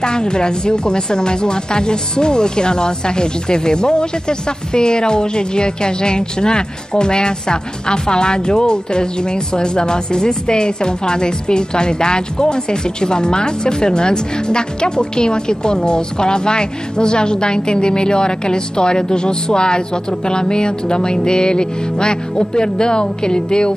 tarde, Brasil. Começando mais uma tarde sua aqui na nossa Rede TV. Bom, hoje é terça-feira, hoje é dia que a gente, né, começa a falar de outras dimensões da nossa existência. Vamos falar da espiritualidade com a sensitiva Márcia Fernandes daqui a pouquinho aqui conosco. Ela vai nos ajudar a entender melhor aquela história do Jô Soares, o atropelamento da mãe dele, não é? O perdão que ele deu, o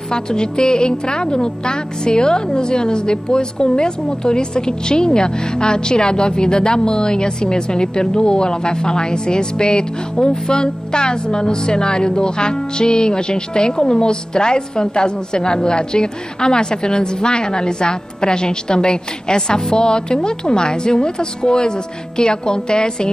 fato de ter entrado no táxi anos e anos depois com o mesmo motorista que tinha ah, tirado a vida da mãe, assim mesmo ele perdoou, ela vai falar a esse respeito. Um fantasma no cenário do Ratinho, a gente tem como mostrar esse fantasma no cenário do Ratinho. A Márcia Fernandes vai analisar para a gente também essa foto e muito mais, e muitas coisas que acontecem,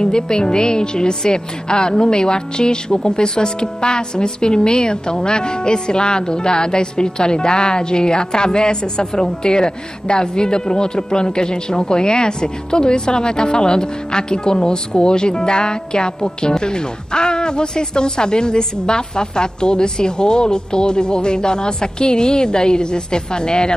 independente de ser ah, no meio artístico, com pessoas que passam, experimentam né, esse lado da, da espiritualidade, atravessa essa fronteira da vida para um outro plano que a gente não conhece. Tudo isso ela vai estar falando aqui conosco hoje, daqui a pouquinho. Terminou. Ah, vocês estão sabendo desse bafafá todo, esse rolo todo envolvendo a nossa querida Iris Stefanelli, a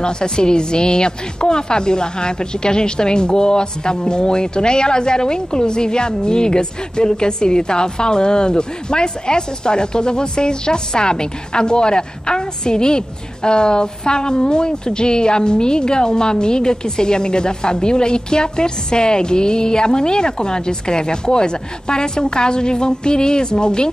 nossa Cirizinha, com a Fabiola Heipert, que a gente também gosta muito, né? E elas eram inclusive amigas, pelo que a Ciri estava falando. Mas essa história toda vocês já sabem. Agora, a Ciri uh, fala muito de amiga, uma amiga que seria amiga da Fabiola e que a persegue. E a maneira como ela descreve a coisa parece um caso de vampirismo. Alguém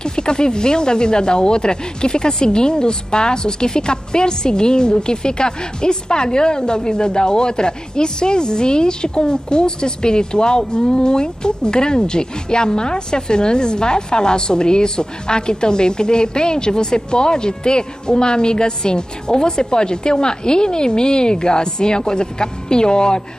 que fica vivendo a vida da outra, que fica seguindo os passos, que fica perseguindo, que fica espalhando a vida da outra. Isso existe com um custo espiritual muito grande. E a Márcia Fernandes vai falar sobre isso aqui também, porque de repente você pode ter uma amiga assim, ou você pode ter uma inimiga assim, a coisa fica pior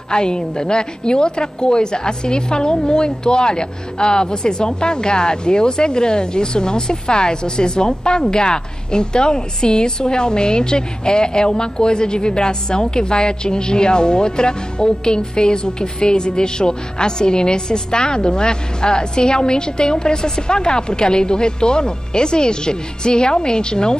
ainda, né? E outra coisa, a Siri falou muito, olha, ah, vocês vão pagar, Deus é grande, isso não se faz, vocês vão pagar. Então, se isso realmente é, é uma coisa de vibração que vai atingir a outra, ou quem fez o que fez e deixou a Siri nesse estado, não é? Ah, se realmente tem um preço a se pagar, porque a lei do retorno existe. Se realmente não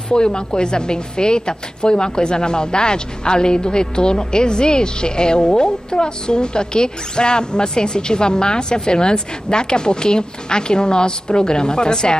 foi uma coisa bem feita, foi uma coisa na maldade, a lei do retorno existe. É outro assunto aqui para uma sensitiva Márcia Fernandes daqui a pouquinho aqui no nosso programa, tá certo?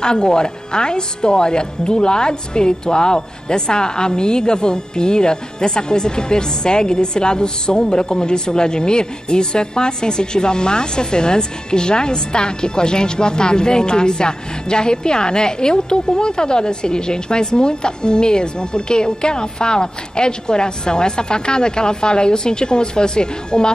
Agora, a história do lado espiritual, dessa amiga vampira, dessa coisa que persegue, desse lado sombra, como disse o Vladimir, isso é com a sensitiva Márcia Fernandes, que já está aqui com a gente. Boa tarde, bem, Márcia. De arrepiar, né? Eu tô com muita dó da Siri, gente, mas muita mesmo, porque o que ela fala é de coração. Essa facada que ela fala, eu senti como se fosse uma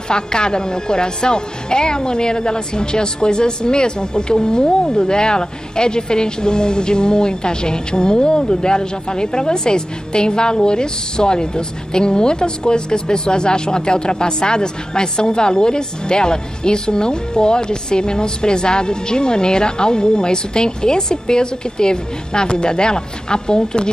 facada no meu coração, é a maneira dela sentir as coisas mesmo, porque o mundo dela é diferente do mundo de muita gente. O mundo dela, já falei para vocês, tem valores sólidos. Tem muitas coisas que as pessoas acham até ultrapassadas, mas são valores dela. Isso não pode ser menosprezado de maneira alguma. Isso tem esse peso que teve na vida dela a ponto de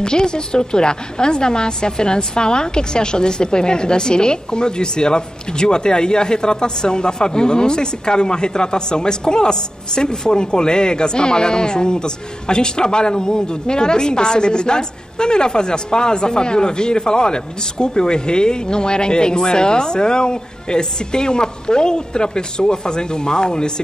desestruturar. Antes da Márcia Fernandes falar, o que, que você achou desse depoimento É, da Siri? então, como eu disse, ela pediu até aí a retratação da Fabiola. Uhum. Não sei se cabe uma retratação, mas como elas sempre foram colegas, trabalharam É. juntas, a gente trabalha no mundo Melhor cobrindo as pazes, celebridades, né? não é melhor fazer as pazes, a Fabiola acho. vir e falar, olha, me desculpe, eu errei. Não era a é, não era a intenção. intenção. É, se tem uma outra pessoa fazendo mal nesse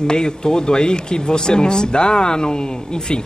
meio todo aí, que você Uhum. não se dá, não, enfim.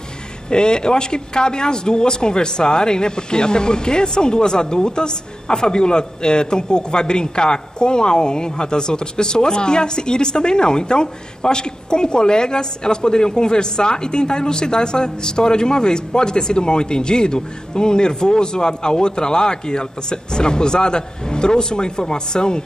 É, eu acho que cabem as duas conversarem, né? Porque, Uhum. Até porque são duas adultas. A Fabiola é, tampouco vai brincar com a honra das outras pessoas Claro. e a Iris também não. Então, eu acho que como colegas, elas poderiam conversar e tentar elucidar essa história de uma vez. Pode ter sido mal entendido, um nervoso, a, a outra lá, que ela está sendo acusada, trouxe uma informação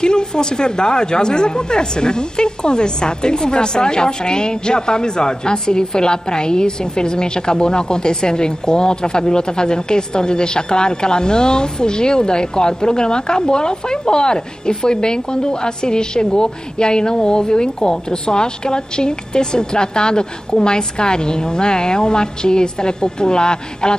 que não fosse verdade. Às vezes acontece, né? Uhum. Tem que conversar, tem, Tem que conversar frente e a frente. que reatar a amizade. A Siri foi lá para isso, infelizmente acabou não acontecendo o encontro. A Fabiola está fazendo questão de deixar claro que ela não fugiu da Record. O programa acabou, ela foi embora. E foi bem quando a Siri chegou e aí não houve o encontro. Eu só acho que ela tinha que ter sido tratada com mais carinho, né? É uma artista, ela é popular, ela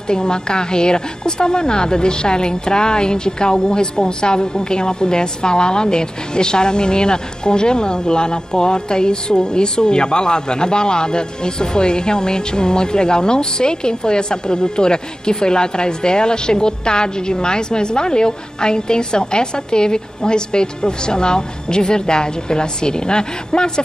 tem uma carreira. Custava nada deixar ela entrar e indicar algum responsável com quem ela pudesse falar lá dentro. Deixaram a menina congelando lá na porta, isso... isso e abalada, né? Abalada. Isso foi realmente muito legal. Não sei quem foi essa produtora que foi lá atrás dela, chegou tarde demais, mas valeu a intenção. Essa teve um respeito profissional de verdade pela Siri, né? Márcia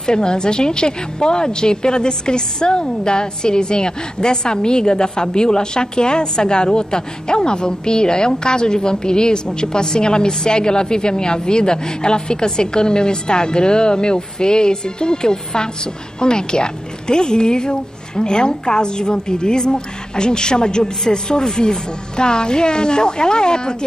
Fernandes, a gente pode, pela descrição da Sirizinha, dessa amiga da Fabiola, achar que essa garota é uma vampira, é um caso de vampirismo, tipo assim, ela me segue, ela vive a minha vida, ela fica secando meu Instagram, meu Face, tudo que eu faço. Como é que é? Terrível. Uhum. É um caso de vampirismo, a gente chama de obsessor vivo. Tá, e é, né? Então, ela é, porque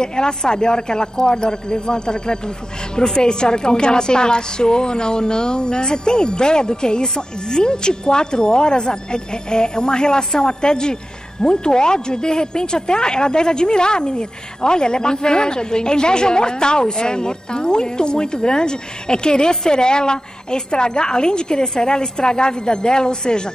ela sabe a hora que ela acorda, a hora que levanta, a hora que vai pro, pro Face, a hora que, onde que ela, ela se tá. relaciona ou não, né? Você tem ideia do que é isso? 24 horas, é, é, é uma relação até de muito ódio e de repente até ela deve admirar a menina. Olha, ela é bacana. Inveja doentia, é inveja né? mortal isso é aí. Mortal muito, mesmo. muito grande. É querer ser ela, é estragar, além de querer ser ela, estragar a vida dela, ou seja,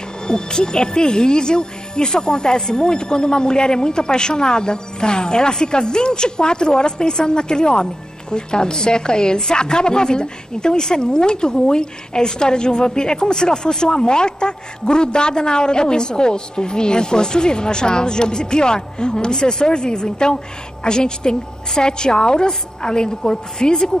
o que é terrível. Isso acontece muito quando uma mulher é muito apaixonada. Tá. Ela fica 24 horas pensando naquele homem. Coitado, seca ele. Você acaba com a vida. Então isso é muito ruim. É a história de um vampiro. É como se ela fosse uma morta grudada na hora É da um pessoa. encosto vivo. É encosto vivo. Nós Tá. chamamos de obs- pior, obsessor vivo. Então a gente tem sete auras além do corpo físico.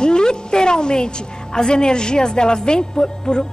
Literalmente as energias dela vêm por, por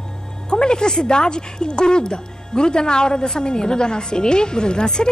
como eletricidade e gruda. Gruda na aura dessa menina. Gruda na Siri? Gruda na Siri.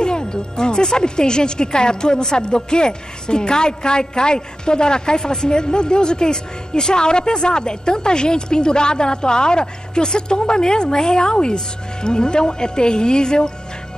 Ah. Você sabe que tem gente que cai à toa, não sabe do quê? Sim. Que cai, cai, cai, toda hora cai e fala assim, meu Deus, o que é isso? Isso é aura pesada, é tanta gente pendurada na tua aura que você tomba mesmo, é real isso. Uhum. Então é terrível.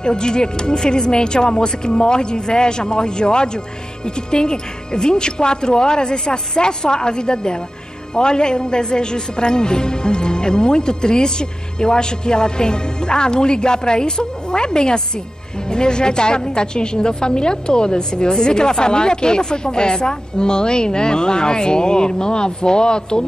Eu diria que, infelizmente, é uma moça que morre de inveja, morre de ódio e que tem 24 horas esse acesso à vida dela. Olha, eu não desejo isso para ninguém. Uhum. É muito triste. Eu acho que ela tem. Ah, não ligar para isso não é bem assim. Energeticamente. tá atingindo a família toda, você viu? Você viu Siri que a falar família que, toda foi conversar? é, mãe, né? Mãe, pai, avó. irmão, avó, todo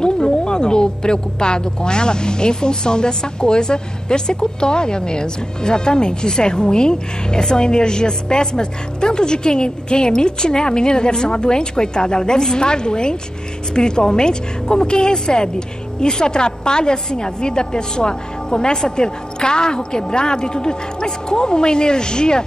mundo preocupado com ela em função dessa coisa persecutória mesmo. Exatamente, isso é ruim, é, são energias péssimas, tanto de quem, quem emite, né? A menina deve ser uma doente, coitada, ela deve estar doente espiritualmente, como quem recebe. Isso atrapalha assim a vida, a pessoa começa a ter carro quebrado e tudo. Mas como uma energia,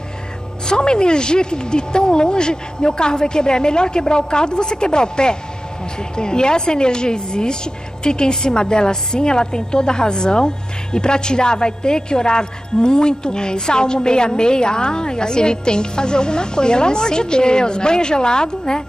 só uma energia que de tão longe meu carro vai quebrar. É melhor quebrar o carro do que você quebrar o pé. Com certeza. E essa energia existe, fica em cima dela sim, ela tem toda a razão. E para tirar vai ter que orar muito, É Salmo te 66. perguntar. Ai, a aí Siri é- tem que fazer alguma coisa pelo amor de sentido, Deus, né? banho gelado, né?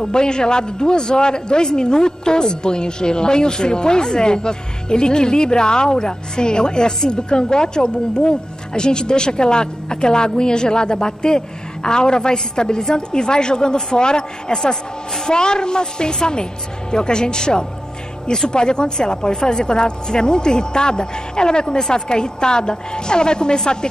O banho gelado duas horas, dois minutos. O banho gelado. banho frio, pois é. gelado. Ele equilibra a aura. Sim. É, é assim, do cangote ao bumbum, a gente deixa aquela, aquela aguinha gelada bater, a aura vai se estabilizando e vai jogando fora essas formas pensamentos, que é o que a gente chama. Isso pode acontecer, ela pode fazer quando ela estiver muito irritada, ela vai começar a ficar irritada, ela vai começar a ter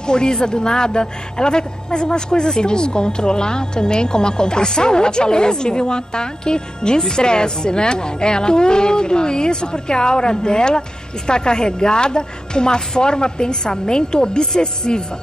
coriza do nada, ela vai, mas umas coisas se tão descontrolar também, como aconteceu. Ela saúde falou, eu mesmo. tive um ataque de estresse, um né? Ela teve Tudo lá. isso porque a aura dela está carregada com uma forma pensamento obsessiva.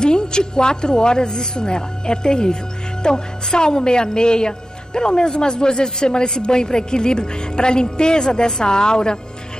24 horas isso nela. É terrível. Então, Salmo 66, pelo menos umas duas vezes por semana esse banho para equilíbrio, para limpeza dessa aura.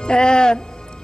É,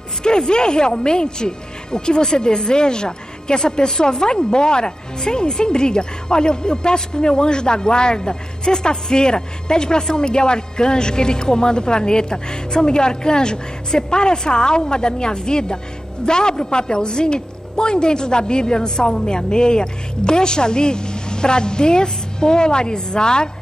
escrever realmente o que você deseja, que essa pessoa vá embora, sem, sem briga. Olha, eu, eu peço para o meu anjo da guarda, sexta-feira, pede para São Miguel Arcanjo, que ele que comanda o planeta. São Miguel Arcanjo, separa essa alma da minha vida, dobra o papelzinho e põe dentro da Bíblia no Salmo 66, deixa ali para despolarizar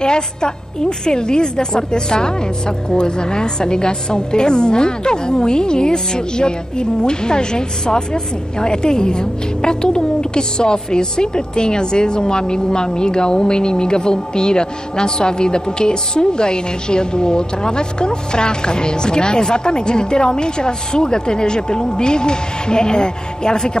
esta infeliz dessa pessoa. Cortar essa coisa, né? Essa ligação pesada. É muito ruim isso. E, eu- e muita gente sofre assim. É, é terrível. Para todo mundo que sofre sempre tem às vezes um amigo, uma amiga ou uma inimiga vampira na sua vida, porque suga a energia do outro, ela vai ficando fraca mesmo, Porque, né? Exatamente, literalmente ela suga a tua energia pelo umbigo, é, é, e ela fica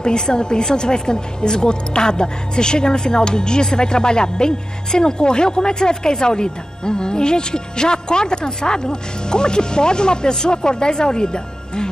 pensando, pensando, você vai ficando esgotada. Você chega no final do dia, você vai trabalhar bem, você não correu, como é que você vai ficar exaurida? Tem gente que já acorda cansado. não? Como é que pode uma pessoa acordar exaurida?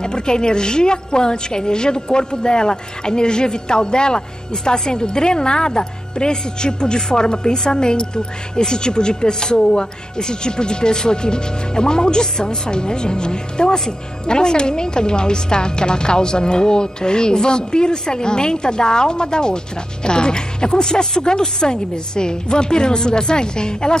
É porque a energia quântica, a energia do corpo dela, a energia vital dela está sendo drenada para esse tipo de forma pensamento, esse tipo de pessoa, esse tipo de pessoa que é uma maldição isso aí, né, gente? Uhum. Então assim, ela se alimenta do mal-estar que ela causa no outro, é isso? O vampiro se alimenta ah. da alma da outra. É tá. É, é, como se estivesse sugando sangue mesmo. Sim. O vampiro uhum. não suga sangue? Sim. Ela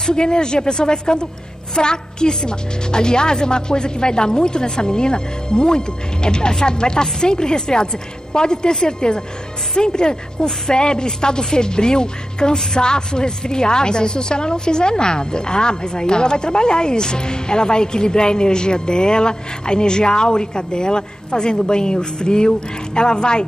suga energia, a pessoa vai ficando fraquíssima. Aliás, é uma coisa que vai dar muito nessa menina, muito. É, sabe, vai estar sempre resfriada. Pode ter certeza. Sempre com febre, estado febril, cansaço, resfriada. Mas isso se ela não fizer nada. Ah, mas aí tá. ela vai trabalhar isso. Ela vai equilibrar a energia dela, a energia áurica dela, fazendo banho frio. Ela vai,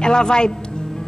ela vai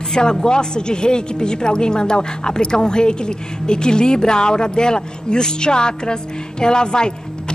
se ela gosta de reiki, pedir para alguém mandar aplicar um reiki, ele equilibra a aura dela e os chakras. Ela vai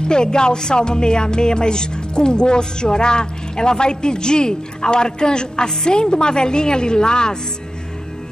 pegar o Salmo 66, mas com gosto de orar. Ela vai pedir ao arcanjo, acenda uma velhinha lilás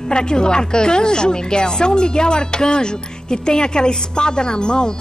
para que o, o arcanjo, arcanjo São Miguel. São Miguel arcanjo, que tem aquela espada na mão,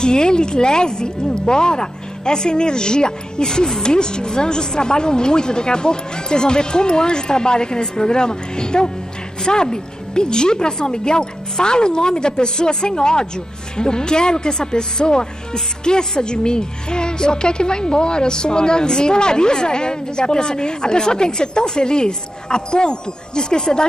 que ele leve embora essa energia. Isso existe, os anjos trabalham muito. Daqui a pouco vocês vão ver como o anjo trabalha aqui nesse programa. Então, sabe, pedir para São Miguel, fala o nome da pessoa sem ódio. Uhum. Eu quero que essa pessoa esqueça de mim. É, só quer que vá embora, suma da vida. Despolariza, né? é, despolariza a pessoa. A pessoa tem que ser tão feliz a ponto de esquecer da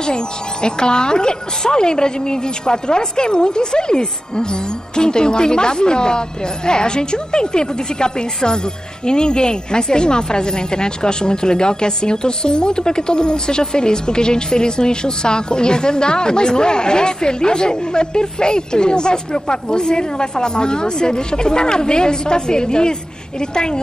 gente. É claro. Porque só lembra de mim 24 horas quem é muito infeliz. Uhum. Quem não tem, uma, tem vida uma vida própria. É. é, a gente não tem tempo de ficar pensando em ninguém. Mas tem uma frase na internet que eu acho muito legal, que é assim, eu torço muito para que todo mundo seja feliz, porque gente feliz não enche o saco. E é verdade, Mas, não é? Gente feliz gente, é perfeito Ele isso. não vai se preocupar com você, ele não vai falar mal de você. Deixa ele está na dele, ele está feliz, ele está em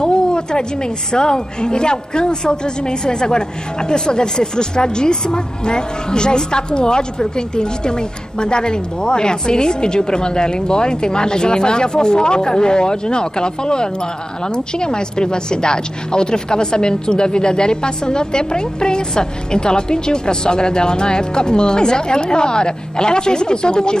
outra dimensão, uhum. ele alcança outras dimensões. Agora, a pessoa deve ser frustradíssima, né? Uhum. E já uhum. está com ódio, pelo que eu entendi, tem uma, mandaram ela embora. É, a Siri assim. pediu para mandar ela embora, então imagina. Mas ela fazia fofoca, o, o, né? o ódio. Não, o que ela falou, ela não tinha mais privacidade. A outra ficava sabendo tudo da vida dela e passando até para a imprensa. Então ela pediu para a sogra dela na época, manda Mas ela, embora. Ela, ela fez o que todo mundo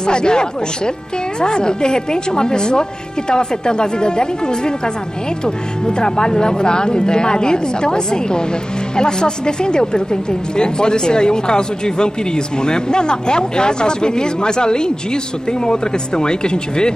faria, dela, poxa. Com certeza. Sabe? De repente, uma uhum. pessoa que estava afetando a vida dela, inclusive no casamento, no trabalho lá, do, do, do, marido. Então, assim, toda. ela uhum. só se defendeu, pelo que eu entendi. Né? Pode certeza, ser aí um caso de vampirismo, né? Não, não, é um caso, é um caso de, vampirismo. de vampirismo. Mas além disso, tem uma outra questão aí que a gente vê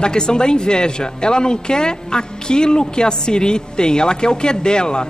da questão da inveja. Ela não quer aquilo que a Siri tem, ela quer o que é dela.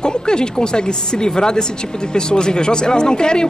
Como que a gente consegue se livrar desse tipo de pessoas invejosas? Elas não, não querem.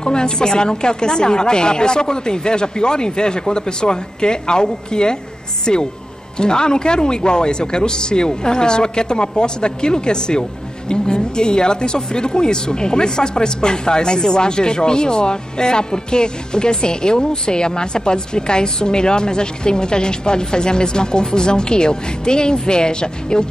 Como é assim? Tipo assim? Ela não quer o que a Siri não, tem. A pessoa, quando tem inveja, a pior inveja é quando a pessoa quer algo que é seu. Hum. Ah, não quero um igual a esse, eu quero o seu. Uhum. A pessoa quer tomar posse daquilo que é seu. Uhum. E, e, ela tem sofrido com isso. É Como isso. é que faz para espantar esses Mas eu acho invejosos? que é pior. É. Sabe por quê? Porque assim, eu não sei, a Márcia pode explicar isso melhor, mas acho que tem muita gente que pode fazer a mesma confusão que eu. Tem a inveja. Eu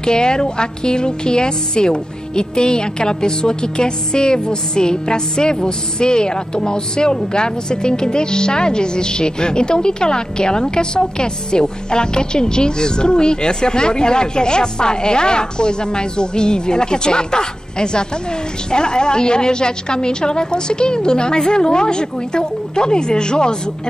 quero aquilo que é seu e tem aquela pessoa que quer ser você. E para ser você, ela tomar o seu lugar, você tem que deixar de existir. É. Então o que, que ela quer? Ela não quer só o que é seu, ela quer te destruir. Exato. Essa é a pior né? inveja. Ela quer te Essa apagar. É, é a coisa mais horrível. Ela que quer tem. te matar. Exatamente. Ela, ela, e ela... energeticamente ela vai conseguindo, né? Mas é lógico. Uhum. Então, todo invejoso é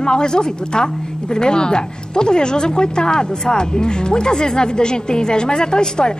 mal resolvido, tá? Em primeiro claro. lugar. Todo invejoso é um coitado, sabe? Uhum. Muitas vezes na vida a gente tem inveja, mas é tal história.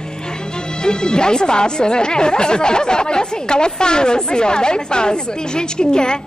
Daí passa, né? É, graças a Deus, não, mas assim. Calafrio, assim, ó, daí mas, passa. Exemplo, tem gente que hum. quer,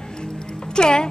quer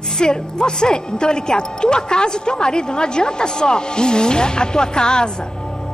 ser você. Então ele quer a tua casa e o teu marido. Não adianta só uhum. né, a tua casa,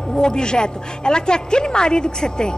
o objeto. Ela quer aquele marido que você tem.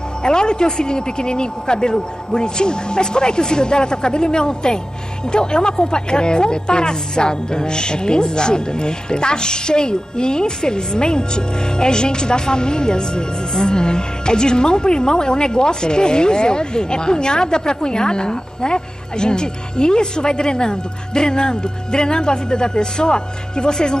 Ela olha o teu filhinho pequenininho com o cabelo bonitinho, mas como é que o filho dela tá com o cabelo e o meu não tem? Então é uma compa é comparação. É pesado, né? Gente, é pesado, é muito pesado. Tá cheio. E infelizmente é gente da família às vezes. Uhum. É de irmão para irmão, é um negócio Credo, terrível. É cunhada para cunhada, uhum. né? A gente, uhum. E isso vai drenando, drenando, drenando a vida da pessoa que vocês não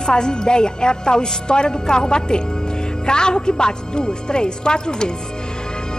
fazem ideia. É a tal história do carro bater. Carro que bate duas, três, quatro vezes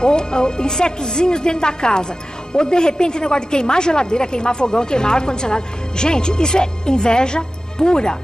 ou, ou insetozinhos dentro da casa, ou de repente negócio de queimar geladeira, queimar fogão, queimar ar-condicionado. Gente, isso é inveja pura.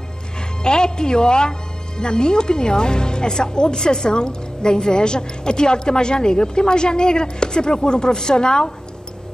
É pior, na minha opinião, essa obsessão da inveja é pior do que magia negra. Porque magia negra, você procura um profissional,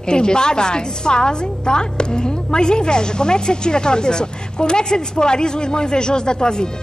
tem vários que desfazem, tá? Uhum. Mas e inveja? Como é que você tira aquela pois é. pessoa? É. Como é que você despolariza um irmão invejoso da tua vida?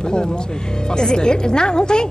Pois Como? É, não, sei. Quer dizer, ele, não, não tem.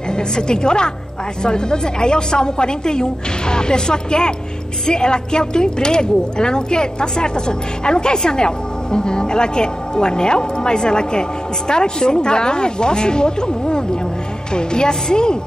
É, você tem que orar. A história que eu tô dizendo. Aí é o Salmo 41. A pessoa quer, ser, ela quer o teu emprego. Ela não quer, tá certa, ela não quer esse anel. Uhum. Ela quer o anel, mas ela quer estar aqui Seu lugar, um negócio né? do outro mundo. É coisa. E assim,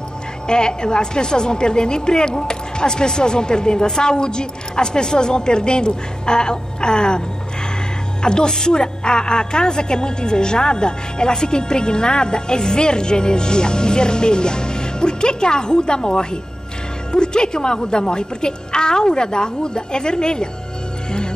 é, as pessoas vão perdendo emprego, as pessoas vão perdendo a saúde, as pessoas vão perdendo a, a, a doçura. A, a casa que é muito invejada, ela fica impregnada, é verde a energia e vermelha. Por que, que a arruda morre? Por que, que uma arruda morre? Porque a aura da arruda é vermelha.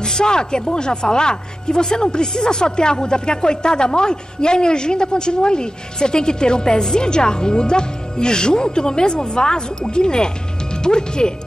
Só que é bom já falar que você não precisa só ter arruda, porque a coitada morre e a energia ainda continua ali. Você tem que ter um pezinho de arruda e junto no mesmo vaso o guiné. Por quê?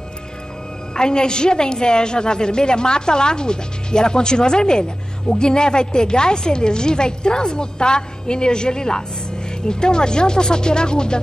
A energia da inveja da vermelha mata lá a arruda e ela continua vermelha. O guiné vai pegar essa energia e vai transmutar em energia lilás. Então não adianta só ter arruda.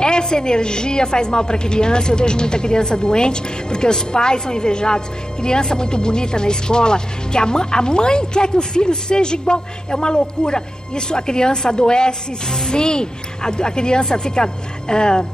Essa energia faz mal para a criança. Eu vejo muita criança doente porque os pais são invejados. Criança muito bonita na escola, que a, mãe, a mãe quer que o filho seja igual. É uma loucura. Isso a criança adoece, sim. A, a criança fica ah,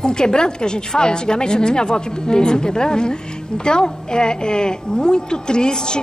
com quebranto, que a gente fala. É. Antigamente eu tinha avó que fez o quebranto. Então é, é muito triste.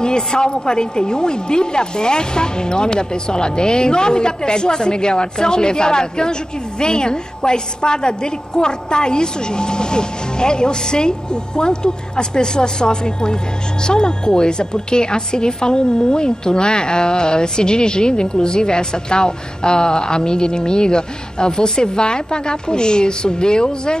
E Salmo 41 e Bíblia aberta. Em nome da pessoa lá Em dentro. nome da pessoa, São assim, Miguel Arcanjo São Miguel. Arcanjo que venha com a espada dele cortar isso, gente. Porque é, eu sei o quanto as pessoas sofrem com inveja. Só uma coisa, porque a Siri falou muito, não é? Ah, se dirigindo, inclusive, a essa tal ah, amiga inimiga, ah, você vai pagar por isso. Deus é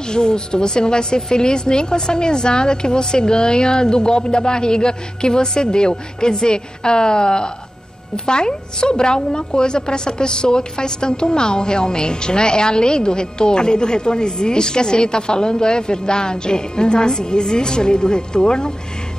justo. Você não vai ser feliz nem com essa mesada que você ganha do golpe da barriga que você deu. Quer dizer, ah, vai sobrar alguma coisa para essa pessoa que faz tanto mal, realmente, né? É a lei do retorno. A lei do retorno existe. Isso que a né? Siri está falando é verdade. É, então, assim, existe a lei do retorno.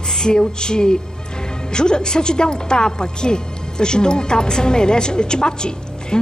Se eu te. Jura, se eu te der um tapa aqui, eu te dou um tapa, você não merece, eu te bati.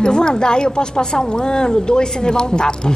Eu vou andar e eu posso passar um ano, dois sem levar um tapa.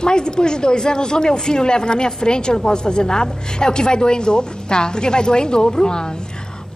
Mas depois de dois anos, ou meu filho leva na minha frente, eu não posso fazer nada. É o que vai doer em dobro. Tá. Porque vai doer em dobro. Claro.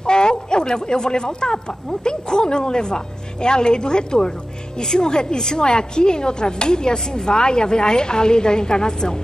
Ou eu, levo- eu vou levar o tapa. Não tem como eu não levar. É a lei do retorno. E se não, e se não é aqui, é em outra vida, e assim vai, a, a- a lei da reencarnação.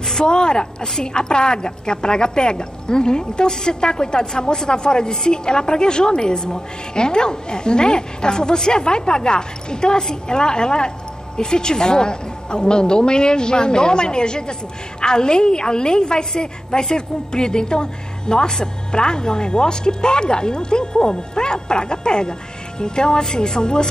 Fora, assim, a praga, que a praga pega. Uhum. Então, se você tá, coitada, essa moça tá fora de si, ela praguejou mesmo. É? Então, é, né? Ela falou, você vai pagar. Então, assim, ela, ela efetivou. Ela mandou uma energia Mandou mesmo. uma energia de assim, a lei, a lei vai ser, vai ser cumprida. Então, nossa, praga é um negócio que pega e não tem como. Pra- Praga pega. Então, assim, são duas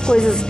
coisas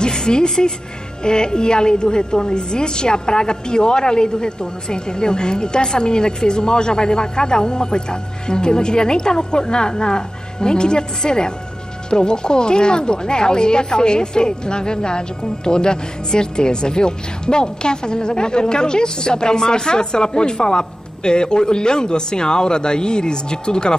difíceis. é, e a lei do retorno existe, e a praga piora a lei do retorno, você entendeu? Uhum. Então essa menina que fez o mal já vai levar cada uma, coitada. Que eu não queria nem estar no cor- na, na- nem queria ser ela. Provocou, Quem né? mandou, né? A Causa lei e da causa e efeito, efeito. na verdade, com toda certeza, viu? Bom, quer fazer mais alguma É, eu pergunta quero disso? Só para a Márcia, encerrar? se ela pode Hum. falar, é, ol- olhando assim a aura da Iris, de tudo que ela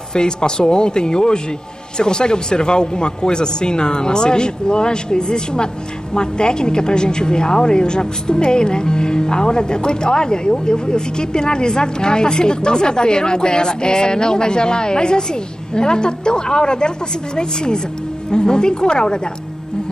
fez, passou ontem e hoje, você consegue observar alguma coisa assim na, na Siri? Lógico, lógico. Existe uma, uma técnica para a gente ver a aura, eu já acostumei, né? A aura da. Olha, eu, eu, eu fiquei penalizada porque Ai, ela está sendo tão verdadeira. Eu não conheço dela. bem É, essa não, menina. mas ela é. Mas assim, ela tá tão. A aura dela tá simplesmente cinza. Não tem cor a aura dela.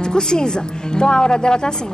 Ficou cinza. Então a aura dela tá assim.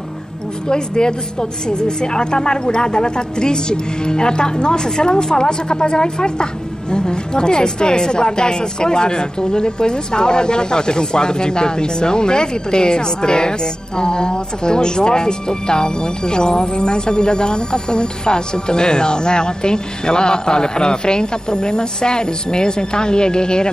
Uns dois dedos todos cinza. Ela tá amargurada, ela tá triste. Ela tá. Nossa, se ela não falasse, é capaz dela infartar. Não Com tem a história de você certeza, guardar tem. essas Você coisas? guarda É. tudo, depois explode. hora dela tá Ela teve um quadro Na de verdade, hipertensão, né? Teve Teve, hipertensão? Estresse. teve. Nossa, Foi tão um jovem. estresse total, muito jovem, mas a vida dela nunca foi muito fácil também, É. não, né? Ela tem. Ela a- batalha a- pra- Ela enfrenta problemas sérios mesmo, então ali é guerreira, é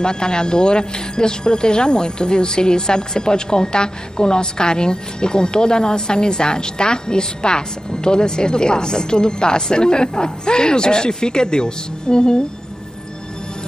batalhadora. Deus te proteja muito, viu, Siri? Sabe que você pode contar com o nosso carinho e com toda a nossa amizade, tá? Isso passa, com toda certeza. passa. Tudo passa. Tudo passa. Quem nos justifica é, Deus.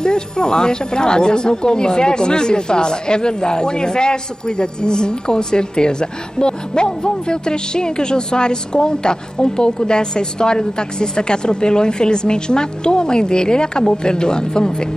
Deixa pra lá. Deixa pra lá. Deus no comando, universo como se fala. É verdade. O né? universo cuida disso. Uhum, com certeza. Bom, bom, vamos ver o trechinho que o Jô Soares conta um pouco dessa história do taxista que atropelou, infelizmente matou a mãe dele. Ele acabou perdoando. Vamos ver.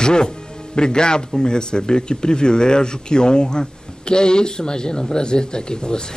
Jô, obrigado por me receber. Que privilégio, que honra. Que é isso, imagina, um prazer estar aqui com você.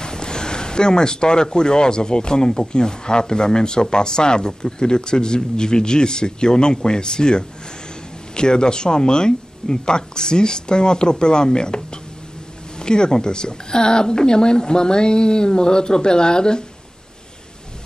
Tem uma história curiosa, voltando um pouquinho rapidamente no seu passado, que eu queria que você dis- dividisse, que eu não conhecia, que é da sua mãe, um taxista e um atropelamento. O que, que aconteceu? Ah, porque minha mãe, mamãe morreu atropelada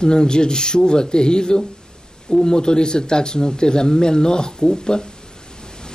num dia de chuva terrível. O motorista de táxi não teve a menor culpa,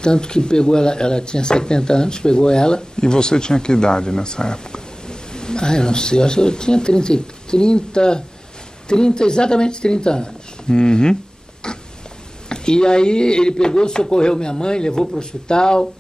tanto que pegou ela, ela tinha 70 anos, pegou ela. E você tinha que idade nessa época? Ah, eu não sei, eu acho que eu tinha 30, 30, 30 exatamente 30 anos. Uhum. E aí ele pegou, socorreu minha mãe, levou para o hospital,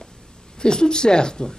fez tudo certo.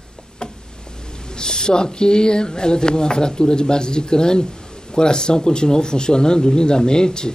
Só que ela teve uma fratura de base de crânio, o coração continuou funcionando lindamente.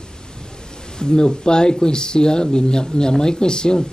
Meu pai conhecia, minha, minha mãe conheciam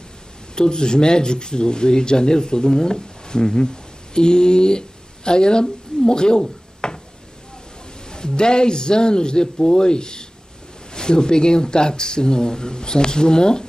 todos os médicos do, do Rio de Janeiro, todo mundo. Uhum. E aí ela morreu. Dez anos depois, eu peguei um táxi no, Santos Dumont.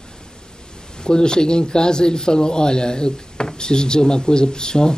Quando eu cheguei em casa, ele falou: Olha, eu preciso dizer uma coisa para o senhor.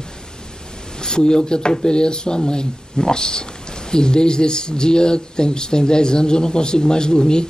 Fui eu que atropelei a sua mãe. Nossa. E desde esse dia, tem, tem 10 anos, eu não consigo mais dormir.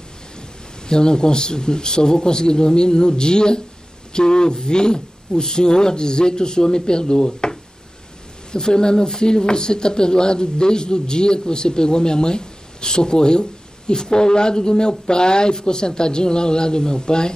Eu não consigo, só vou conseguir dormir no dia que eu ouvi o senhor dizer que o senhor me perdoa. Eu falei, mas meu filho, você está perdoado desde o dia que você pegou minha mãe, socorreu, e ficou ao lado do meu pai, ficou sentadinho lá ao lado do meu pai,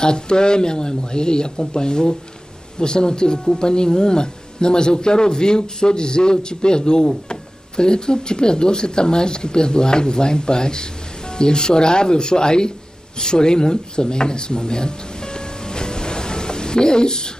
até minha mãe morrer e acompanhou. Você não teve culpa nenhuma. Não, mas eu quero ouvir o que o senhor dizer, eu te perdoo. Falei, eu te perdoo, você está mais do que perdoado, vai em paz. E ele chorava, eu cho... aí chorei muito também nesse momento. E é isso.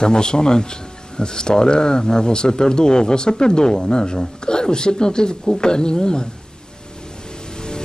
É emocionante. Essa história, mas você perdoou. Você perdoa, né, João? Claro, você não teve culpa nenhuma.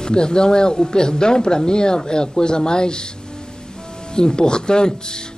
O perdão é o perdão para mim é, é a coisa mais importante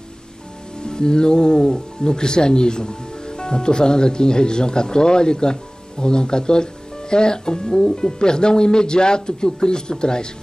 no, no cristianismo. Não estou falando aqui em religião católica ou não católica. É o, o perdão imediato que o Cristo traz.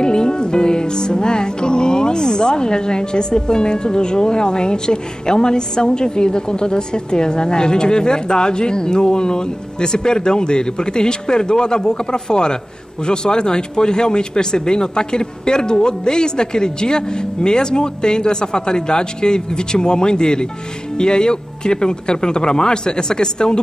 Que lindo isso, né? Que Nossa. lindo. Olha, gente, esse depoimento do Ju realmente é uma lição de vida, com toda certeza, né? E a gente vê Vladimir? verdade no, no- nesse perdão dele, porque tem gente que perdoa da boca para fora. O Jô Soares não, a gente pode realmente perceber e notar que ele perdoou desde aquele dia, mesmo tendo essa fatalidade que vitimou a mãe dele. E aí eu queria perguntar, quero perguntar para Márcia essa questão do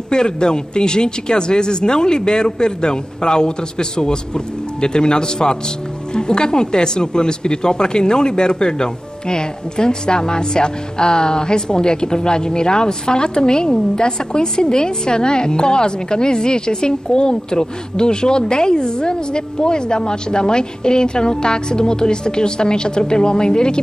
perdão. Tem gente que às vezes não libera o perdão para outras pessoas por determinados fatos. O que acontece no plano espiritual para quem não libera o perdão? É, antes da Márcia ah, responder aqui para o Vladimir Alves, falar também dessa coincidência né, cósmica, não existe esse encontro do Jô 10 anos depois da morte da mãe, ele entra no táxi do motorista que justamente atropelou a mãe dele, que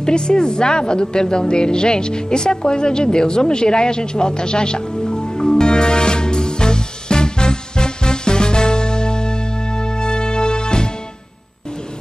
precisava do perdão dele. Gente, isso é coisa de Deus. Vamos girar e a gente volta já já.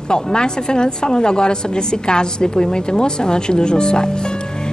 Bom, Márcia Fernandes falando agora sobre esse caso, esse depoimento emocionante do Jô Soares.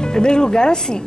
Em primeiro lugar, assim,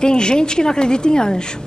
tem gente que não acredita em anjo.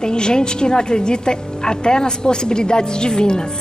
Tem gente que não acredita até nas possibilidades divinas.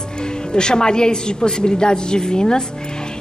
Eu chamaria isso de possibilidades divinas.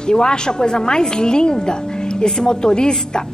Eu acho a coisa mais linda esse motorista.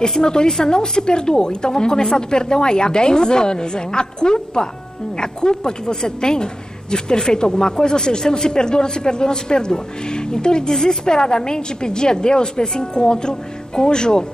Esse motorista não se perdoou. Então vamos começar do perdão aí. A Dez culpa, anos, hein? A culpa, a culpa que você tem de ter feito alguma coisa, ou seja, você não se perdoa, não se perdoa, não se perdoa. Então ele desesperadamente pedia a Deus para esse encontro com o Jô,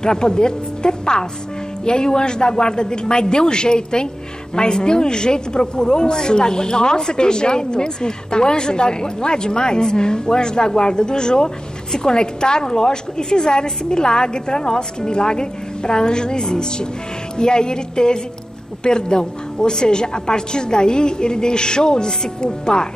para poder ter paz. E aí o anjo da guarda dele, mas deu um jeito, hein? Mas deu um jeito, procurou o anjo da guarda. Nossa, que jeito! o anjo da guarda, não é demais? O anjo da guarda do Jô se conectaram, lógico, e fizeram esse milagre para nós, que milagre para anjo não existe. E aí ele teve o perdão, ou seja, a partir daí ele deixou de se culpar,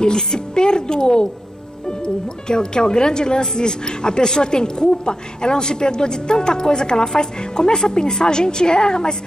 ele se perdoou. Que é, o- que é o grande lance disso. A pessoa tem culpa, ela não se perdoa de tanta coisa que ela faz. Começa a pensar, a gente erra, mas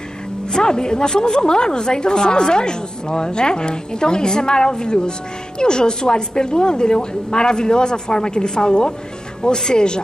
sabe, nós somos humanos, ainda não somos Claro, anjos. lógico, né? né? Então isso é maravilhoso. E o Jô Soares perdoando, ele é maravilhosa a forma que ele falou. Ou seja,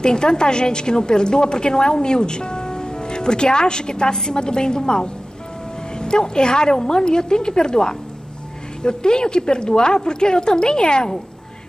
tem tanta gente que não perdoa porque não é humilde, porque acha que está acima do bem e do mal. Então, errar é humano e eu tenho que perdoar. Eu tenho que perdoar porque eu também erro.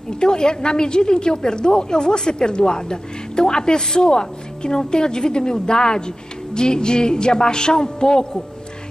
Então, é- na medida em que eu perdoo, eu vou ser perdoada. Então, a pessoa que não tem a devida humildade de, de, de abaixar um pouco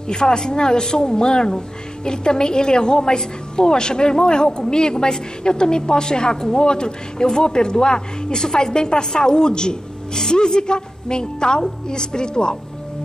e falar assim, não, eu sou humano, ele também, ele errou, mas, poxa, meu irmão errou comigo, mas eu também posso errar com outro, eu vou perdoar. Isso faz bem para a saúde física, mental e espiritual,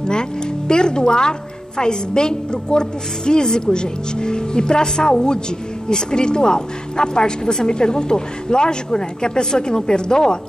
né? Perdoar faz bem para o corpo físico, gente, e para a saúde espiritual. Na parte que você me perguntou, lógico, né, que a pessoa que não perdoa,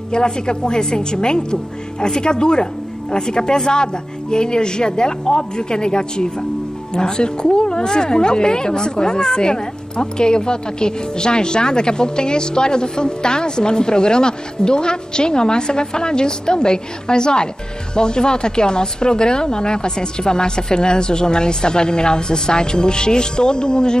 que ela fica com ressentimento, ela fica dura, ela fica pesada e a energia dela, óbvio que é negativa. Não tá? circula, Não né? circula bem, é não circula nada, assim. né? Ok, eu volto aqui já já. Daqui a pouco tem a história do fantasma no programa do Ratinho. A Márcia vai falar disso também. Mas olha, bom, de volta aqui ao nosso programa, né, com a sensitiva Márcia Fernandes, o jornalista Vladimir Alves do site Buxix. Todo mundo, a gente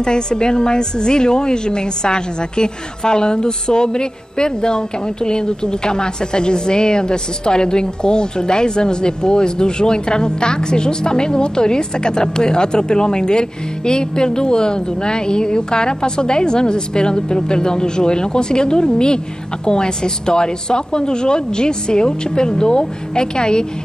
está recebendo mais zilhões de mensagens aqui falando sobre perdão, que é muito lindo tudo que a Márcia está dizendo, essa história do encontro, dez anos depois, do João entrar no táxi justamente do motorista que atropelou a mãe dele e perdoando, né? E, e o cara passou 10 anos esperando pelo perdão do Jô. Ele não conseguia dormir com essa história. Só quando o Jô disse, eu te perdoo, é que aí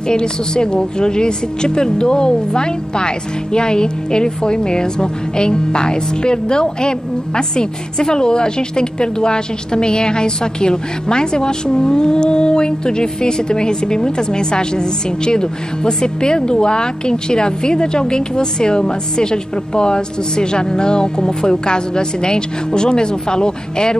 ele sossegou. O Jô disse, te perdoo, vai em paz. E aí ele foi mesmo em paz. Perdão é assim, você falou, a gente tem que perdoar, a gente também erra isso, aquilo. Mas eu acho muito difícil, também recebi muitas mensagens nesse sentido, você perdoar quem tira a vida de alguém que você ama, seja de propósito, seja não, como foi o caso do acidente. O João mesmo falou, era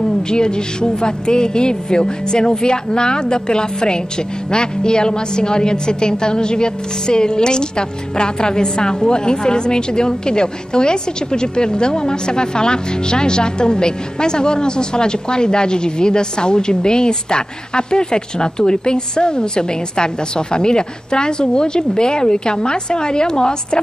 um dia de chuva terrível, você não via nada pela frente, né? E ela, uma senhorinha de 70 anos, devia ser lenta para atravessar a rua, infelizmente deu no que deu. Então, esse tipo de perdão a Márcia vai falar já já também. Mas agora nós vamos falar de qualidade de vida, saúde e bem-estar. A Perfect Nature, pensando no seu bem-estar e da sua família, traz o Woodberry, que a Márcia Maria mostra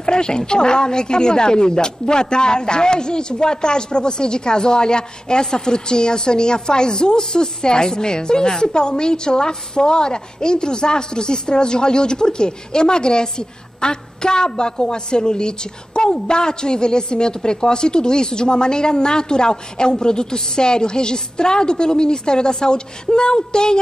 pra gente. né? Olá, minha Tá bom, querida. querida. Boa tarde. Boa tarde. Oi, gente, boa tarde pra você de casa. Olha, essa frutinha, Soninha, faz um sucesso. Faz mesmo, né? Principalmente lá fora, entre os astros e estrelas de Hollywood. Por quê? Emagrece, acaba com a celulite, combate o envelhecimento precoce e tudo isso de uma maneira natural. É um produto sério, registrado pelo Ministério da Saúde, não tem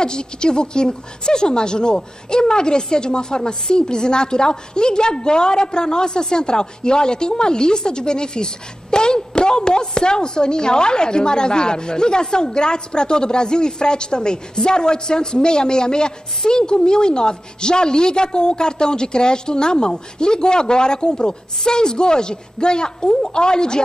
aditivo químico. Você já imaginou? Emagrecer de uma forma simples e natural? Ligue agora para nossa central. E olha, tem uma lista de benefícios. Tem promoção, Soninha. Claro, olha que maravilha. Ligação grátis para todo o Brasil e frete também. 0800 666 5009. Já liga com o cartão de crédito na mão. Ligou agora, comprou seis goji, ganha um óleo de que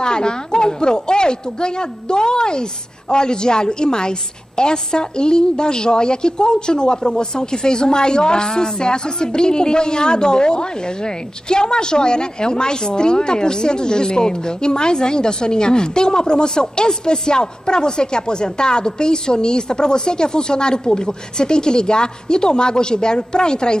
alho. Comprou oito, ganha dois óleo de alho e mais. Essa linda joia que continua a promoção que fez o maior sucesso, esse Ai, brinco que lindo. banhado a ouro. Olha, gente. Que é uma joia, né? É uma e mais joia, 30% de lindo, desconto. lindo. Hum. E mais ainda, Soninha, tem uma promoção especial para você que é aposentado, pensionista, para você que é funcionário público. Você tem que ligar e tomar Gojiberry para entrar em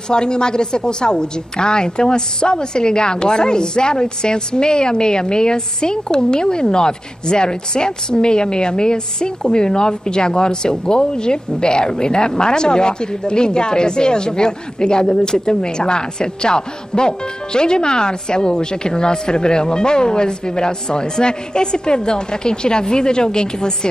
forma e emagrecer com saúde. Ah, então é só você ligar agora no Isso 0800 666 5009. 0800 666 5009. Pedir agora o seu Goldberry, né? Maravilhoso. minha querida. Lindo Obrigada. presente, Beijo, viu? Márcia. Obrigada a você também, Tchau. Márcia. Tchau. Bom, cheio de Márcia hoje aqui no nosso programa. Boas vibrações, né? Esse perdão para quem tira a vida de alguém que você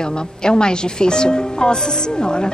ama é o mais difícil? Nossa Senhora,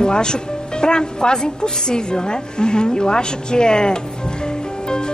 eu acho pra, quase impossível, né? Eu acho que é,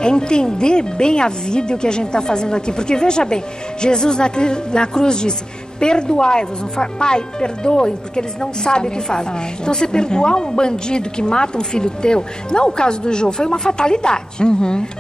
é entender bem a vida e o que a gente está fazendo aqui. Porque veja bem, Jesus na, na cruz disse: Perdoai-vos, não Pai, perdoem, porque eles não, sabem o que fazem. fazem. Então, você perdoar um bandido que mata um filho teu, não o caso do João, foi uma fatalidade.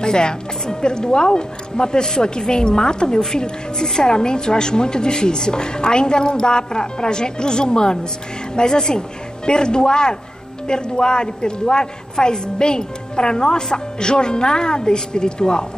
Mas, certo. assim, perdoar uma pessoa que vem e mata meu filho, sinceramente, eu acho muito difícil. Ainda não dá para os humanos. Mas, assim, perdoar, perdoar e perdoar faz bem para nossa jornada espiritual.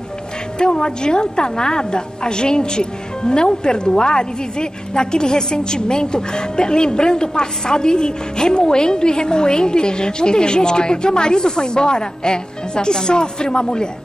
Então, não adianta nada a gente não perdoar e viver naquele ressentimento, lembrando o passado e, e remoendo e remoendo. Ai, e- tem gente não que tem gente que porque o marido Nossa. foi embora, É, o que sofre uma mulher.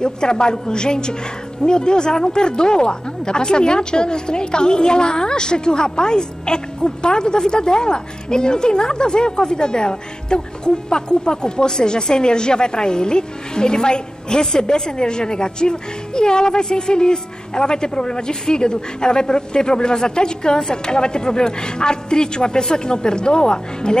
Eu que trabalho com gente, meu Deus, ela não perdoa. Aquele passar 20 ato. anos, 30 E, anos, e ela acha que o rapaz é culpado da vida dela. Ele não tem nada a ver com a vida dela. Então, culpa, culpa, culpa. Ou seja, essa energia vai para ele, ele vai receber essa energia negativa e ela vai ser infeliz. Ela vai ter problema de fígado, ela vai ter problemas até de câncer, ela vai ter problema artrite. Uma pessoa que não perdoa, ela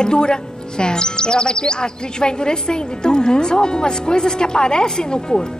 é dura Certo. ela vai ter, a artrite vai endurecendo. Então, são algumas coisas que aparecem no corpo.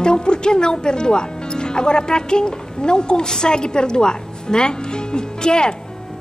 Então, por que não perdoar? Agora, para quem não consegue perdoar, né? E quer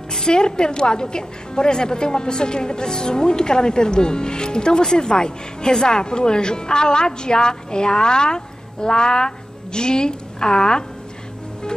ser perdoado, eu quero, por exemplo, eu tenho uma pessoa que eu ainda preciso muito que ela me perdoe. Então, você vai rezar para o anjo Aladiá, é A, Lá, de a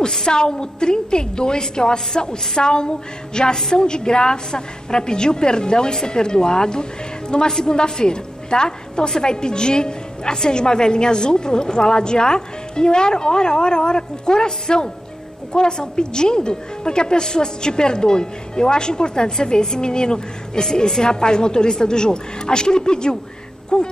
o Salmo 32, que é o, Salmo de ação de graça para pedir o perdão e ser perdoado, numa segunda-feira, tá? Então você vai pedir, acende uma velhinha azul para o lado de A e ora, ora, ora, ora com coração, com coração pedindo para que a pessoa te perdoe. Eu acho importante você ver esse menino, esse, esse rapaz motorista do João. Acho que ele pediu com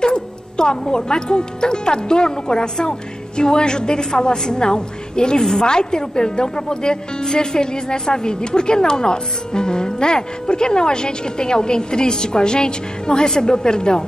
tanto amor, mas com tanta dor no coração que o anjo dele falou assim: não, ele vai ter o perdão para poder ser feliz nessa vida. E por que não nós? Uhum. Né? Por que não a gente que tem alguém triste com a gente não recebeu perdão?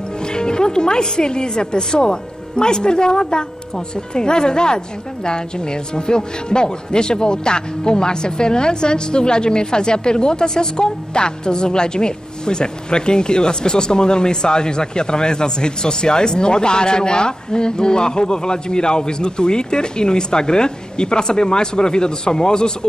E quanto mais feliz é a pessoa, mais uhum. perdão ela dá. Com certeza. Não é verdade? É verdade mesmo, viu? Bom, deixa eu voltar com o Márcia Fernandes. Antes do Vladimir fazer a pergunta, seus contatos, Vladimir. Pois é, para quem as pessoas estão mandando mensagens aqui através das redes sociais, Não podem para, continuar né? uhum. no arroba Vladimir Alves no Twitter e no Instagram. E para saber mais sobre a vida dos famosos, o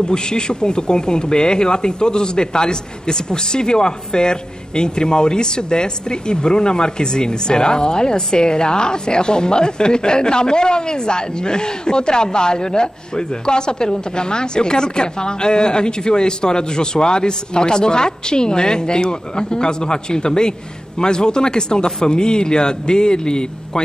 buchicho.com.br, lá tem todos os detalhes desse possível affair entre Maurício Destre e Bruna Marquezine, será? Olha, será? Se é romance? Namoro ou amizade? Né? O trabalho, né? Pois é. Qual a sua pergunta para Márcia? Eu que quero que, que falar? É, a gente viu aí a história do Jô Soares. Falta história, do Ratinho né? ainda. Tem o, uhum. o caso do Ratinho também. Mas voltando à questão da família, dele, com a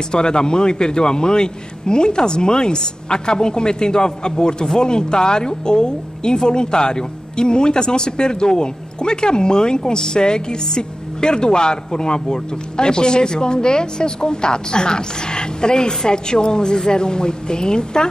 história da mãe, perdeu a mãe, muitas mães acabam cometendo aborto voluntário ou involuntário. E muitas não se perdoam. Como é que a mãe consegue se perdoar por um aborto? Antes é possível? de responder, seus contatos, Márcia. 3711-0180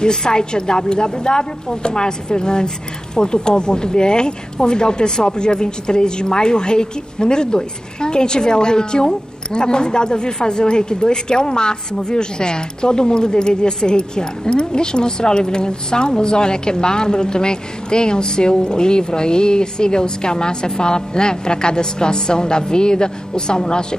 e o site é www.marciafernandes.com.br. Convidar o pessoal para o dia 23 de maio, o reiki número 2. Ah, Quem tiver legal. o reiki 1, Está uhum. convidado a vir fazer o Reiki 2, que é o máximo, viu, gente? Certo. Todo mundo deveria ser reikiano. Uhum. Deixa eu mostrar o livrinho dos Salmos. Olha que bárbaro também. Tenha o seu livro aí, siga os que a Márcia fala, né, para cada situação da vida. O Salmo Nosso de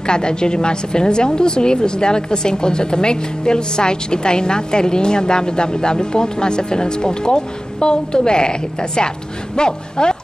Cada Dia de Márcia Fernandes é um dos livros dela que você encontra também pelo site que está aí na telinha www.marciafernandes.com www.débora.br, tá certo? Bom,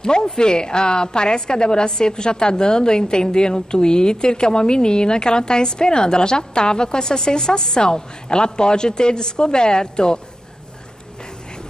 vamos ver. Ah, parece que a Débora Seco já está dando a entender no Twitter que é uma menina que ela está esperando. Ela já estava com essa sensação. Ela pode ter descoberto.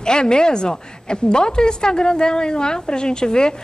É mesmo? É, bota o Instagram dela aí no ar para a gente ver.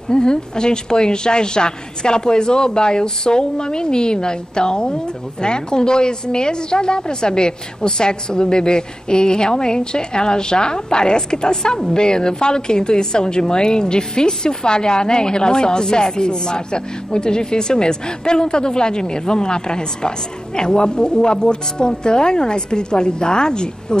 Uhum. A gente põe já já. Diz que ela pôs, oba, eu sou uma menina. Então, então né, com dois meses já dá para saber o sexo do bebê. E realmente ela já parece que está sabendo. Eu falo que intuição de mãe, difícil falhar, né, em relação ao sexo, Márcia. Muito difícil mesmo. Pergunta do Vladimir, vamos lá para a resposta. É, o, o aborto espontâneo na espiritualidade, ou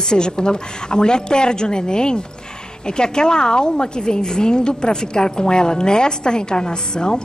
seja, quando a mulher perde o neném, é que aquela alma que vem vindo para ficar com ela nesta reencarnação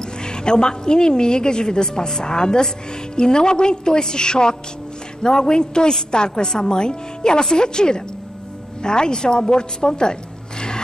é uma inimiga de vidas passadas e não aguentou esse choque, não aguentou estar com essa mãe e ela se retira. Tá? Isso é um aborto espontâneo.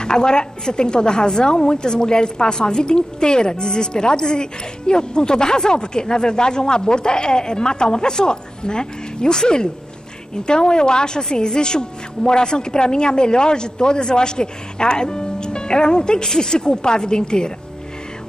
Agora, você tem toda razão, muitas mulheres passam a vida inteira desesperadas e, e eu, com toda razão, porque na verdade um aborto é, é matar uma pessoa, né? E o filho. Então eu acho assim, existe uma oração que para mim é a melhor de todas, eu acho que ela não tem que se culpar a vida inteira.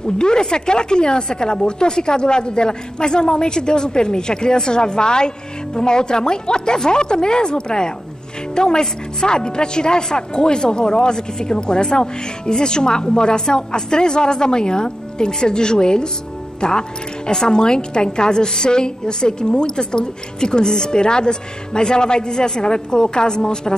O duro é se aquela criança que ela abortou ficar do lado dela, mas normalmente Deus não permite. A criança já vai para uma outra mãe ou até volta mesmo para ela. Então, mas sabe, para tirar essa coisa horrorosa que fica no coração, existe uma, uma oração às três horas da manhã, tem que ser de joelhos, tá? Essa mãe que está em casa, eu sei, eu sei que muitas tão, ficam desesperadas, mas ela vai dizer assim, ela vai colocar as mãos para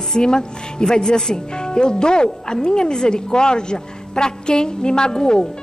cima e vai dizer assim: eu dou a minha misericórdia para quem me magoou.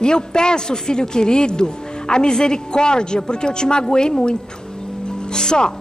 E eu peço, filho querido, a misericórdia, porque eu te magoei muito. Só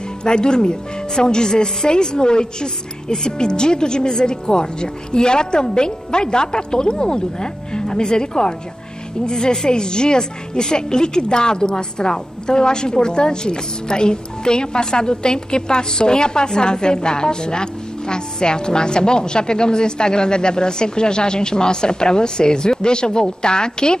vai dormir. São 16 noites esse pedido de misericórdia. E ela também vai dar para todo mundo, né? A misericórdia em 16 dias, isso é liquidado no astral. Então eu ah, acho importante bom. isso. Tá, e tenha passado o tempo que passou. Tenha passado na o tempo verdade, que passou. Né? Tá certo, Márcia. Bom, já pegamos o Instagram da Débora Seco, já já a gente mostra para vocês, viu? Deixa eu voltar aqui.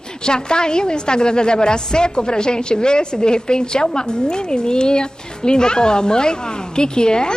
Já tá aí o Instagram da Débora Seco pra gente ver se de repente é uma menininha linda com a mãe. O que que é?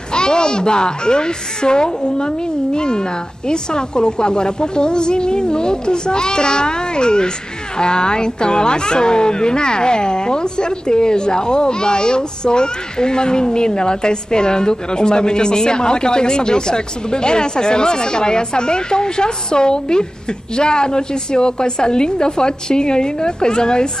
Oba, eu sou uma menina. Isso ela colocou agora há pouco, 11 minutos atrás. Ah, então ela então soube, né? É. Com certeza. Oba, eu sou uma menina. Ela está esperando Era uma justamente essa menininha. semana ao que ela ia saber o sexo do bebê. Era essa Era semana essa que ela semana. ia saber, então já soube, já noticiou com essa linda fotinha aí, né? Coisa mais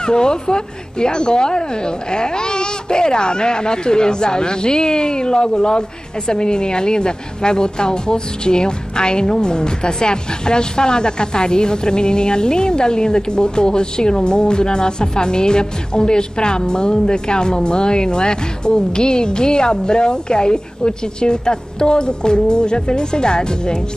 fofa. E agora, meu, é esperar, né? A natureza graça, né? agir e logo, logo essa menininha linda vai botar o rostinho aí no mundo, tá certo? Aliás, de falar da Catarina, outra menininha linda, linda que botou o rostinho no mundo, na nossa família. Um beijo pra Amanda, que é a mamãe, não é? O Gui, Gui Abrão, que aí o titio tá todo coruja. Felicidade, gente,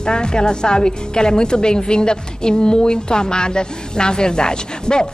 tá? Que ela sabe que ela é muito bem-vinda e muito amada, na verdade. Bom,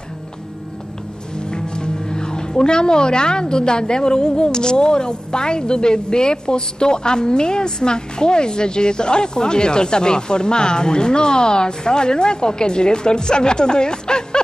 o namorado da Débora, o Hugo Moura, o pai do bebê, postou a mesma coisa, diretor. Olha como o Olha diretor está bem tá informado. Nossa, olha, não é qualquer diretor que sabe tudo isso.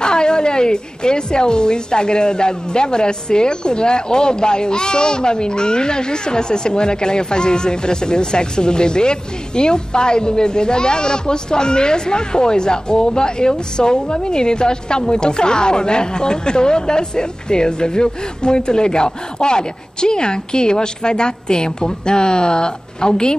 Ai, olha aí, esse é o Instagram da Débora Seco, né? Oba, eu sou uma menina, justo nessa semana que ela ia fazer o exame para saber o sexo do bebê. E o pai do bebê da Débora postou a mesma coisa. Oba, eu sou uma menina. Então acho que tá muito Confirmou, claro, né? né? Com toda certeza, viu? Muito legal. Olha, tinha aqui, eu acho que vai dar tempo, ah, alguém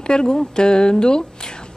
perguntando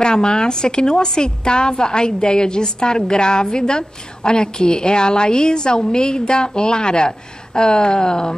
para Márcia que não aceitava a ideia de estar grávida. Olha aqui, é a Laís Almeida Lara. Ah,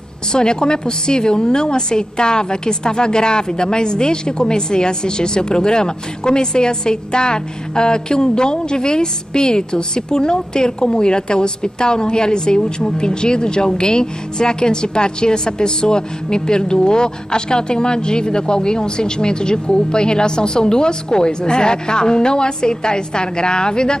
Sônia, como é possível? Não aceitava que estava grávida, mas desde que comecei a assistir seu programa, comecei a aceitar ah, que um dom de ver espíritos. Se por não ter como ir até o hospital, não realizei o último pedido de alguém, será que antes de partir essa pessoa me perdoou? Acho que ela tem uma dívida com alguém, um sentimento de culpa em relação. São duas coisas, É, né? tá. Um não aceitar estar grávida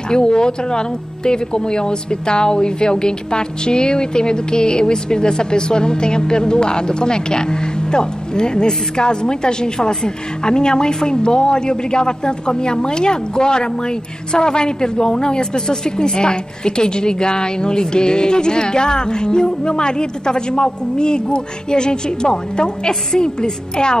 e o outro ela não teve como ir ao hospital e ver alguém que partiu e tem medo que o espírito dessa pessoa não tenha perdoado. Como é que é? Então, né, nesses casos, muita gente fala assim: a minha mãe foi embora e eu brigava tanto com a minha mãe, e agora, mãe? Se ela vai me perdoar ou não? E as pessoas ficam em É, fiquei de ligar e não liguei. Fiquei de né? ligar, e o meu marido estava de mal comigo, e a gente. Bom, então é simples, é a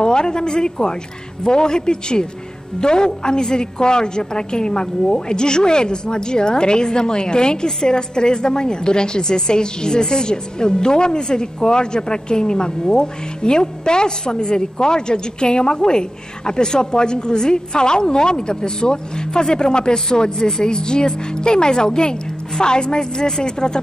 hora da misericórdia. Vou repetir. Dou a misericórdia para quem me magoou, é de joelhos, não adianta. Três da manhã. Tem que ser às três da manhã. Durante 16 dias. 16 dias. Eu dou a misericórdia para quem me magoou e eu peço a misericórdia de quem eu magoei. A pessoa pode, inclusive, falar o nome da pessoa, fazer para uma pessoa 16 dias. Tem mais alguém? Faz mais 16 para outra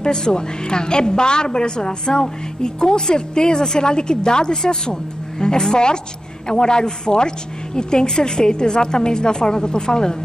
pessoa. Tá. É bárbara essa oração e com certeza será liquidado esse assunto. É forte, é um horário forte e tem que ser feito exatamente da forma que eu estou falando.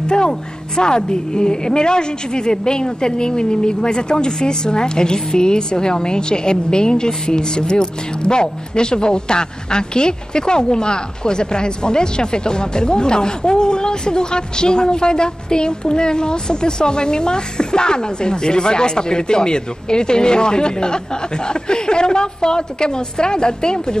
Então, sabe, é melhor a gente viver bem, não ter nenhum inimigo, mas é tão difícil, né? É difícil, realmente é bem difícil, viu? Bom, deixa eu voltar aqui. Ficou alguma coisa para responder? Você tinha feito alguma pergunta? O lance do ratinho não vai dar tempo, né? Nossa, o pessoal vai me matar nas redes Ele sociais. vai gostar, porque ele tem medo. Ele tem Ele medo. morre tem de medo. Era uma foto. Quer mostrar? Dá tempo de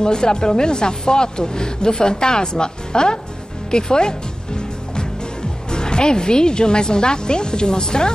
mostrar pelo menos a foto do fantasma? Hã? O que que foi? É vídeo, mas não dá tempo de mostrar?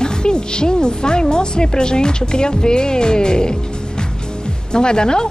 É rapidinho, vai, mostra aí pra gente, eu queria ver. Não vai dar não?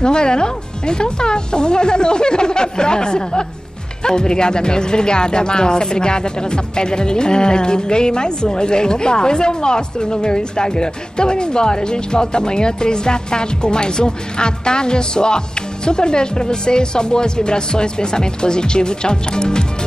Não vai dar não? Então tá, então não vai dar não, fica pra próxima. Obrigada mesmo, obrigada, Até Márcia. próxima. Obrigada pela essa pedra linda É. aqui. Ganhei mais uma, gente. Oba. Depois eu mostro no meu Instagram. Então indo embora. A gente volta amanhã, três da tarde, com mais um. A tarde é só. Super beijo pra vocês, só boas vibrações, pensamento positivo. Tchau, tchau.